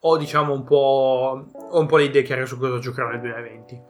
ho diciamo un po', ho un po' le idee chiare su cosa giocherò nel 2020.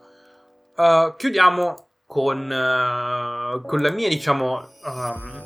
uh, chiudiamo con, uh, con, la mia, diciamo, um,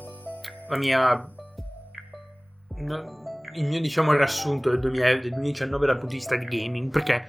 la mia... il mio, diciamo, riassunto del, 2000, del 2019 dal punto di vista di gaming, perché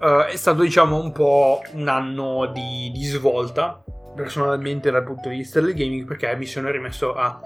uh, è stato, diciamo, un po' un anno di, di, svolta, personalmente dal punto di vista del gaming, perché mi sono rimesso a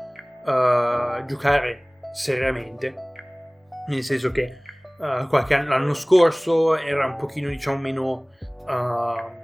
giocare seriamente, nel senso che qualche anno, l'anno scorso era un pochino, diciamo, meno... Uh,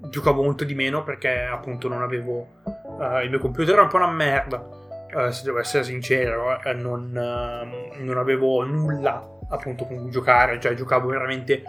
giocavo molto di meno perché appunto non avevo uh, il mio computer era un po' una merda uh, se devo essere sincero uh, non, non, avevo nulla appunto con cui giocare cioè giocavo veramente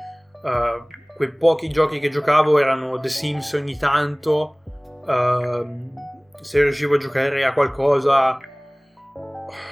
quei pochi giochi che giocavo erano The Sims ogni tanto ehm, se riuscivo a giocare a qualcosa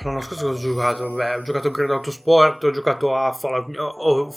l'anno scorso cosa ho giocato? Beh, ho giocato a Credo Autosport ho giocato a Fallout oh,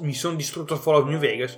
mi sono distrutto a Fallout New Vegas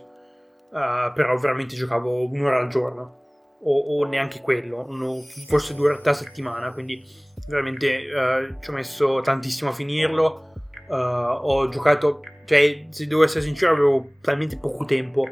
uh, però veramente giocavo un'ora al giorno o, o neanche quello, uno, forse ore a settimana, quindi veramente uh, ci ho messo tantissimo a finirlo. Uh, ho giocato, cioè se devo essere sincero avevo talmente poco tempo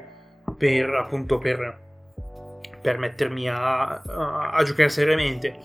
per appunto per, per mettermi a, a, a giocare seriamente.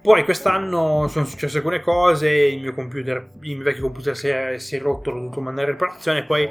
Poi quest'anno sono successe alcune cose, il mio computer, il mio vecchio computer si è, si è rotto, l'ho dovuto mandare in riparazione, poi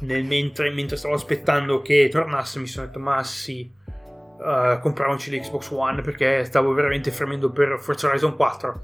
mentre, mentre, stavo aspettando che tornasse mi sono detto ma sì uh, l'Xbox One perché stavo veramente fremendo per Forza Horizon 4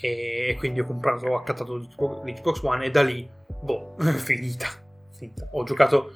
e quindi ho comprato ho accattato l'Xbox One e da lì boh finita, finita. ho giocato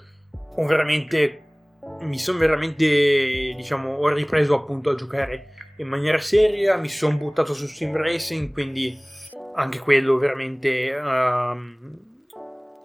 ho veramente mi sono veramente diciamo ho ripreso appunto a giocare in maniera seria mi sono buttato su Sim Racing quindi anche quello veramente um,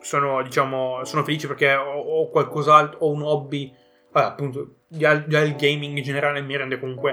sono, diciamo, sono felice perché ho, ho qualcos'altro, ho un hobby, vabbè, appunto, già, già, il gaming in generale mi rende comunque,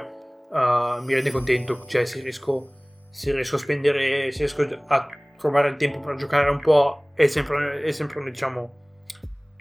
uh, mi rende contento, cioè se riesco, se riesco a spendere, se riesco a trovare il tempo per giocare un po', è sempre, è sempre diciamo,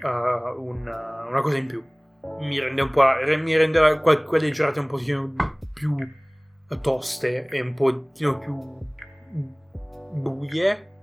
uh, una, una cosa in più. Mi rende un po', mi rende quelle giornate un pochino più toste e un pochino più buie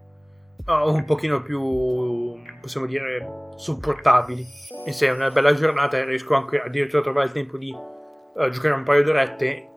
uh, un pochino più, possiamo dire, sopportabili. E se è una bella giornata riesco anche addirittura a trovare il tempo di uh, giocare un paio d'orette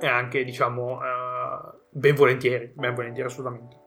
e anche, diciamo, uh, ben volentieri, ben volentieri assolutamente.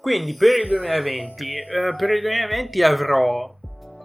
Quindi per il 2020, uh, per il 2020 avrò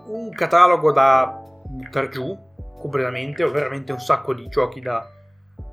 un catalogo da buttare giù completamente, ho veramente un sacco di giochi da,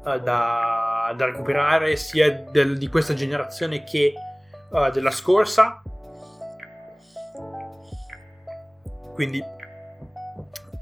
da, da recuperare, sia del, di questa generazione che uh, della scorsa. Quindi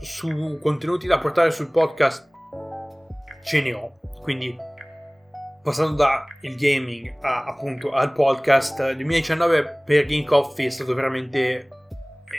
su contenuti da portare sul podcast ce ne ho. Quindi passando dal gaming a, appunto al podcast 2019 per Game Coffee è stato veramente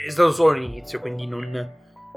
è stato solo l'inizio quindi non,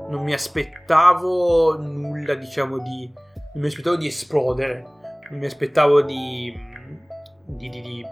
non mi aspettavo nulla diciamo di non mi aspettavo di esplodere non mi aspettavo di, di, di, di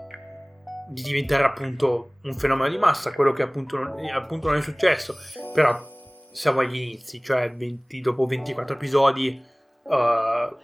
di diventare appunto un fenomeno di massa, quello che appunto non, appunto non è successo, però siamo agli inizi, cioè 20, dopo 24 episodi, uh,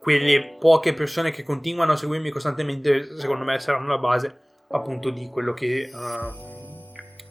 quelle poche persone che continuano a seguirmi costantemente, secondo me saranno la base appunto di quello che... Uh,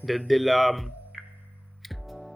de, della,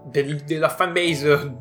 del, della fanbase,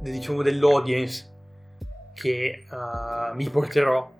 diciamo dell'audience che uh, mi porterò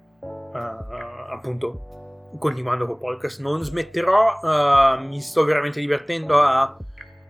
appunto continuando col podcast. Non smetterò, uh, mi sto veramente divertendo a,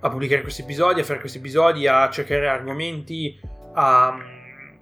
a, pubblicare questi episodi, a fare questi episodi, a cercare argomenti, a,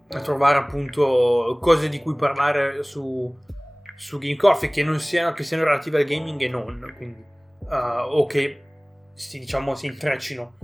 a trovare appunto cose di cui parlare su, su Game Coffee che non siano, che siano relative al gaming e non, quindi, uh, o che si, diciamo, si intreccino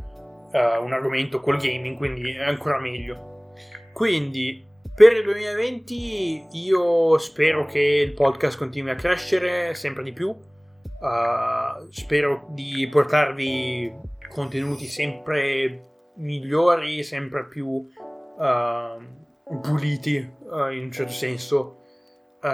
uh, un argomento col gaming, quindi è ancora meglio. Quindi per il 2020 io spero che il podcast continui a crescere sempre di più. Uh, spero di portarvi contenuti sempre migliori, sempre più uh, puliti uh, in un certo senso,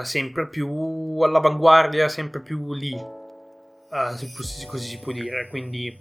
sempre più all'avanguardia, sempre più lì, se così si può dire. Quindi,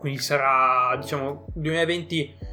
quindi sarà, diciamo, 2020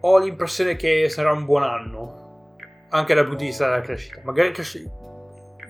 ho l'impressione che sarà un buon anno, anche dal punto di vista della crescita. Magari cresci-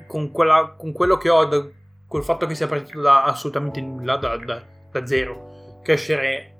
con, quella, con, quello che ho, da, col fatto che sia partito da assolutamente nulla, da, da, da zero, crescere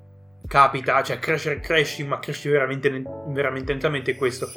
capita, cioè crescere cresci, ma cresci veramente, veramente lentamente questo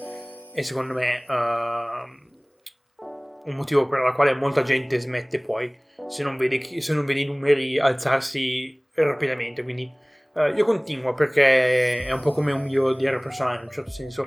è secondo me uh, un motivo per il quale molta gente smette poi se non vede, se non vede i numeri alzarsi rapidamente, quindi uh, io continuo perché è un po' come un mio diario personale in un certo senso,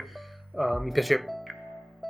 uh, mi piace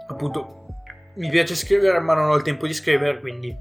appunto, mi piace scrivere ma non ho il tempo di scrivere, quindi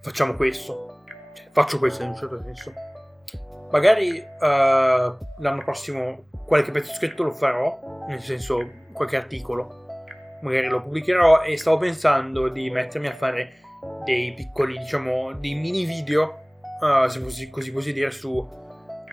facciamo questo, cioè, faccio questo in un certo senso. Magari uh, l'anno prossimo qualche pezzo scritto lo farò, nel senso qualche articolo, magari lo pubblicherò e stavo pensando di mettermi a fare dei piccoli, diciamo, dei mini video, se così, così posso dire, su,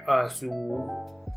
uh, su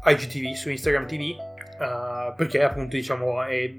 IGTV, su Instagram TV, uh, perché appunto, diciamo, è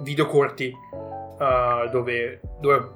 video corti dove, dove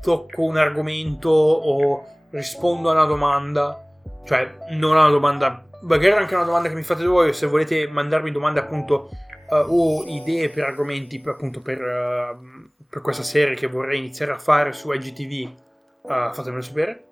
tocco un argomento o rispondo a una domanda cioè, non è una domanda. Magari anche una domanda che mi fate voi. Se volete mandarmi domande, appunto, uh, o idee per argomenti, appunto, per, uh, per, questa serie che vorrei iniziare a fare su IGTV, uh, eh, fatemelo sapere.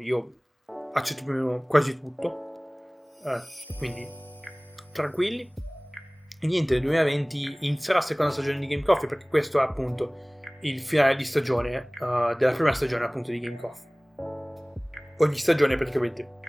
io accetto più o meno quasi tutto. quindi, tranquilli. E niente, nel 2020 inizierà la seconda stagione di Game Coffee, perché questo è appunto il finale di stagione della prima stagione, appunto, di Game Coffee ogni stagione praticamente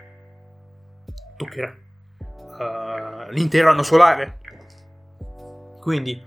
toccherà uh, l'intero anno solare. Quindi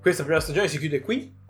questa prima stagione si chiude qui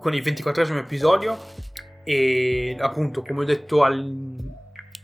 con il 24 episodio e appunto come ho detto al,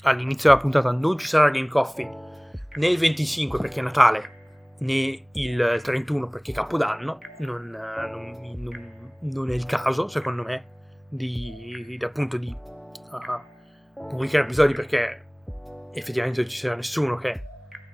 all'inizio della puntata non ci sarà Game Coffee né il 25 perché è Natale né il 31 perché è Capodanno non, non, non, non è il caso secondo me di, di appunto di uh, pubblicare episodi perché effettivamente non ci sarà nessuno che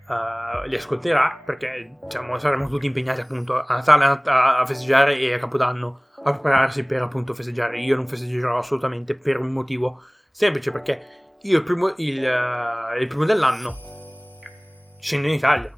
uh, li ascolterà perché diciamo, saremo tutti impegnati appunto a Natale a, a, festeggiare e a Capodanno a prepararsi per appunto festeggiare. Io non festeggerò assolutamente per un motivo semplice perché io il primo, il, uh, il primo dell'anno scendo in Italia.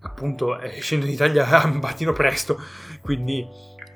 Appunto, eh, scendo in Italia a mattino presto, quindi,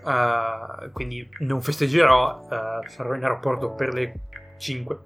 uh, quindi non festeggerò, sarò in aeroporto per le 5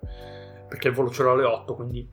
perché il volo ce l'ho alle 8 quindi.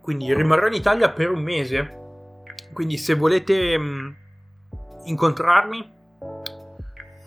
Quindi rimarrò in Italia per un mese. Quindi se volete mh, mm, incontrarmi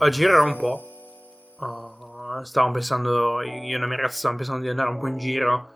girerò un po' stavamo pensando io e la mia ragazza stavamo pensando di andare un po' in giro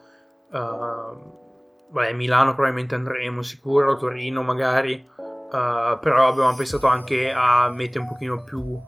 uh, vabbè Milano probabilmente andremo sicuro Torino magari uh, però abbiamo pensato anche a mettere un pochino più uh,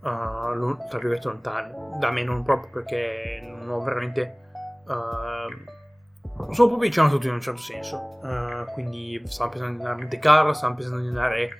tra lontane. Da me non proprio perché non ho veramente uh, sono proprio vicino a tutti in un certo senso. Quindi stavo pensando di andare a Monte Carlo stavo pensando di andare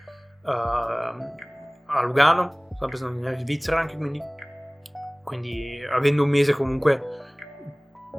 a Lugano stavo pensando di andare in Svizzera anche quindi quindi avendo un mese comunque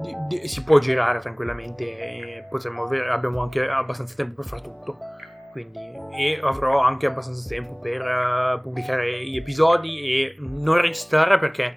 di, di, si può girare tranquillamente e avere, abbiamo anche abbastanza tempo per fare tutto. Quindi, e avrò anche abbastanza tempo per uh, pubblicare gli episodi e non registrare perché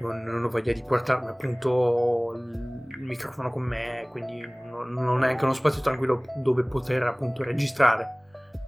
non, non, ho voglia di portarmi appunto il microfono con me, quindi non, non è anche uno spazio tranquillo dove poter appunto registrare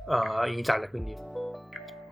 uh, in Italia, quindi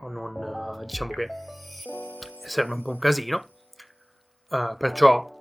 non, uh, diciamo che serve un po' un casino. perciò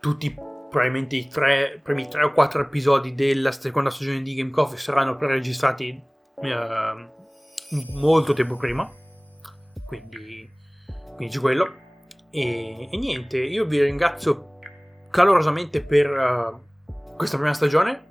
tutti probabilmente i tre, primi 3 o 4 episodi della seconda stagione di Game Coffee saranno preregistrati eh, molto tempo prima. Quindi, quindi c'è quello. E, e, niente, io vi ringrazio calorosamente per uh, questa prima stagione.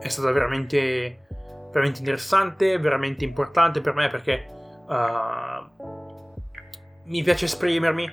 È stata veramente, veramente interessante, veramente importante per me perché uh, mi piace esprimermi,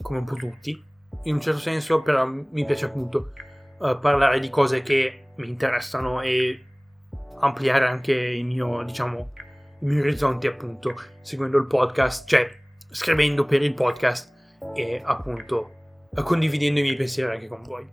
come un po' tutti in un certo senso, però mi piace appunto uh, parlare di cose che mi interessano e ampliare anche il mio, diciamo, i miei orizzonti appunto seguendo il podcast, cioè scrivendo per il podcast e appunto condividendo i miei pensieri anche con voi.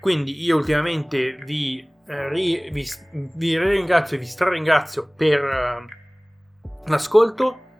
Quindi io ultimamente vi, eh, ri, vi, vi ringrazio e vi straringrazio per uh, l'ascolto.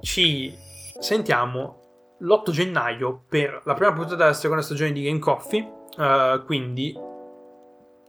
Ci sentiamo l'8 gennaio per la prima puntata della seconda stagione di Game Coffee. Uh, quindi,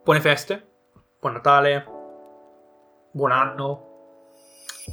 buone feste, buon Natale, buon anno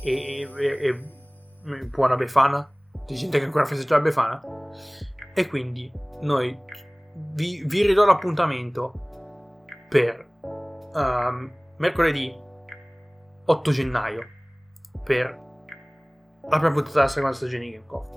e, e, e buona Befana. C'è gente che ancora festeggia la Befana. E quindi noi vi, vi ridò l'appuntamento per um, mercoledì 8 gennaio per la prima puntata della seconda stagione di Gamecoff.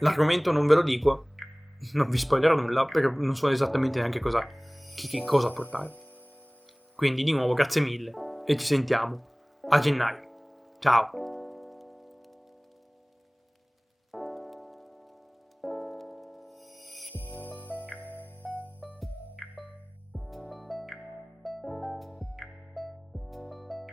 L'argomento non ve lo dico, non vi spoilerò nulla perché non so esattamente neanche cosa, che, che cosa portare. Quindi di nuovo grazie mille e ci sentiamo a gennaio. Ciao!